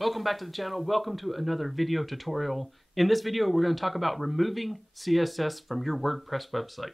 Welcome back to the channel. Welcome to another video tutorial. In this video, we're going to talk about removing CSS from your WordPress website.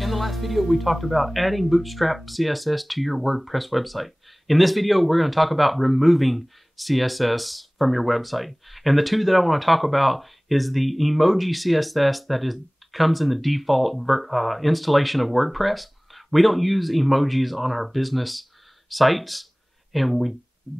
In the last video, we talked about adding Bootstrap CSS to your WordPress website. In this video, we're going to talk about removing CSS from your website. And the two that I want to talk about is the emoji CSS that is comes in the default uh, installation of WordPress. We don't use emojis on our business sites, and we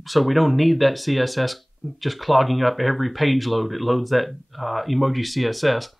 so we don't need that CSS just clogging up every page load. It loads that uh, emoji CSS.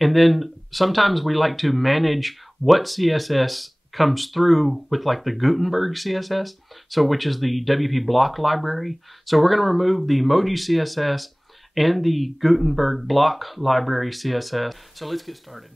And then sometimes we like to manage what CSS comes through with like the Gutenberg CSS, so which is the WP block library. So we're going to remove the emoji CSS and the Gutenberg block library CSS. So let's get started.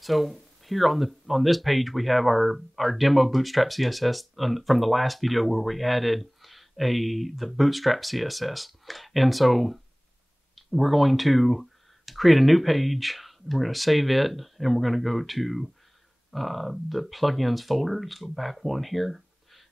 So here on the on this page we have our our demo bootstrap css from the last video where we added a the bootstrap css and so we're going to create a new page we're going to save it and we're going to go to uh, the plugins folder let's go back one here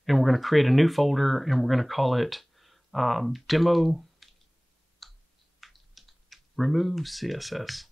and we're going to create a new folder and we're going to call it um, demo remove CSS.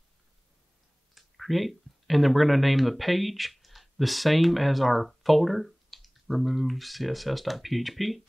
Create, and then we're going to name the page the same as our folder, remove css.php.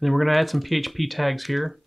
And then we're going to add some PHP tags here.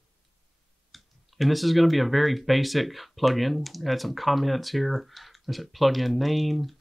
And this is going to be a very basic plugin. Add some comments here. I said plugin name.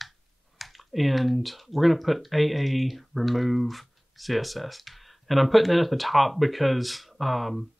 And we're going to put AA remove CSS. And I'm putting that at the top because um,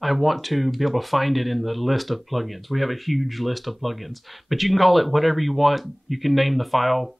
I want to be able to find it in the list of plugins. We have a huge list of plugins, but you can call it whatever you want. You can name the file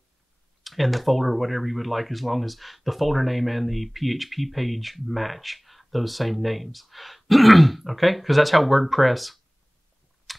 and the folder whatever you would like as long as the folder name and the PHP page match those same names. okay, because that's how WordPress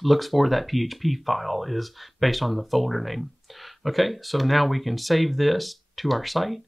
looks for that PHP file is based on the folder name. Okay, so now we can save this to our site.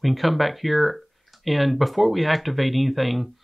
We can come back here and before we activate anything,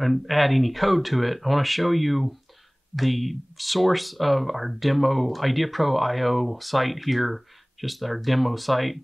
and add any code to it, I want to show you the source of our demo IdeaPro IO site here, just our demo site.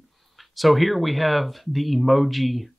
So here we have the emoji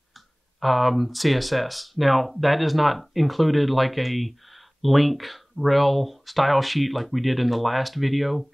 um, CSS. Now that is not included like a link rel style sheet like we did in the last video,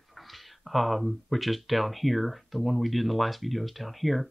um, which is down here. The one we did in the last video is down here.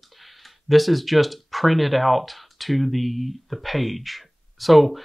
This is just printed out to the, the page. So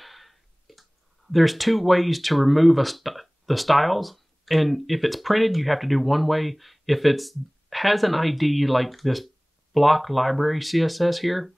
there's two ways to remove st the styles. And if it's printed, you have to do one way. If it's has an ID like this block library CSS here,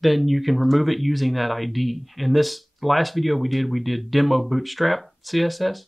then you can remove it using that ID. In this last video we did, we did demo bootstrap CSS.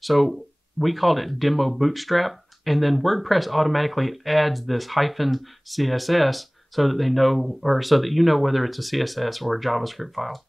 So we called it demo bootstrap. And then WordPress automatically adds this hyphen CSS so that they know, or so that you know whether it's a CSS or a JavaScript file.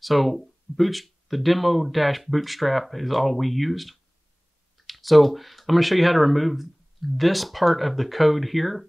So bootstrap the demo dash bootstrap is all we used. So I'm going to show you how to remove this part of the code here.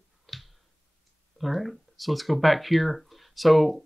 All right, so let's go back here. So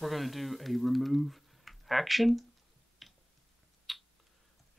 we're going to do a remove action.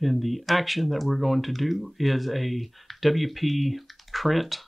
And the action that we're going to do is a WP print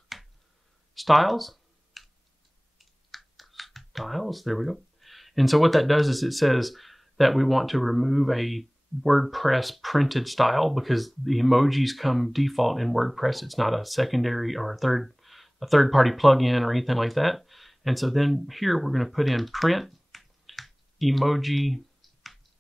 styles. Styles, there we go. And so what that does is it says that we want to remove a WordPress printed style because the emojis come default in WordPress. It's not a secondary or a third a third party plugin or anything like that. And so then here we're going to put in print emoji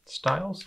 styles.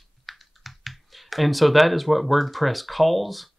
And so that is what WordPress calls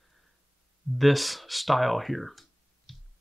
this style here.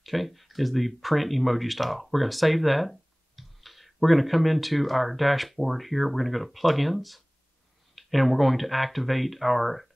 Okay, is the print emoji style. We're going to save that. We're going to come into our dashboard here. We're going to go to plugins and we're going to activate our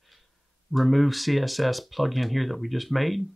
remove CSS plugin here that we just made.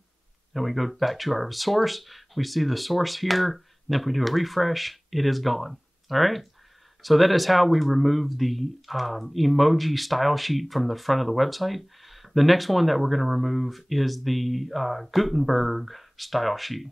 And we go back to our source. We see the source here. And if we do a refresh, it is gone. All right. So that is how we remove the um, emoji style sheet from the front of the website. The next one that we're going to remove is the uh, Gutenberg style sheet.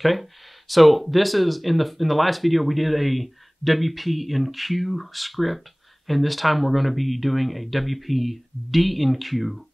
Okay, so this is in the in the last video we did a WP in Q script, and this time we're going to be doing a WP in q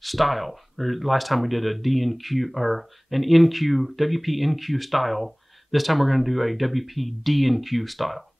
style. Or last time we did a Q or an NQ, WP in Q style. This time we're going to do a WP in q style.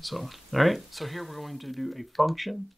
So, all right. So here we're going to do a function.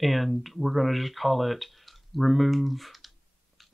And we're going to just call it remove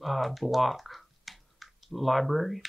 uh, block library.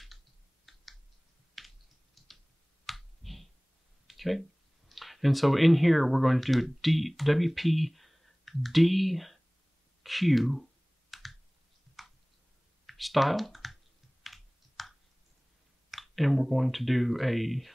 Okay. And so in here, we're going to do D, WP DQ style. And we're going to do a,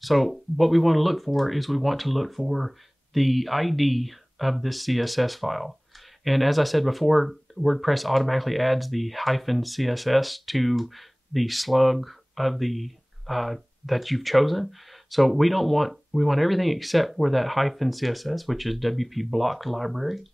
so what we want to look for is we want to look for the ID of this CSS file. And as I said before, WordPress automatically adds the hyphen CSS to the slug of the uh, that you've chosen. So we don't want, we want everything except for that hyphen CSS, which is WP block library.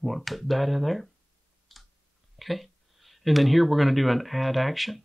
We want to put that in there. Okay. And then here we're going to do an add action.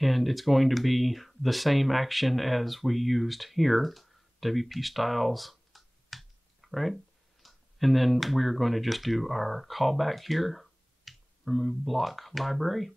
And it's going to be the same action as we used here, WP styles, right? And then we're going to just do our callback here, remove block library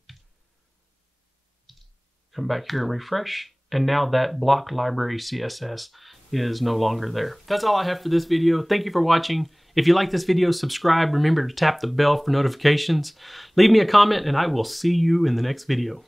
come back here and refresh. And now that block library CSS is no longer there. That's all I have for this video. Thank you for watching. If you like this video, subscribe. Remember to tap the bell for notifications. Leave me a comment and I will see you in the next video.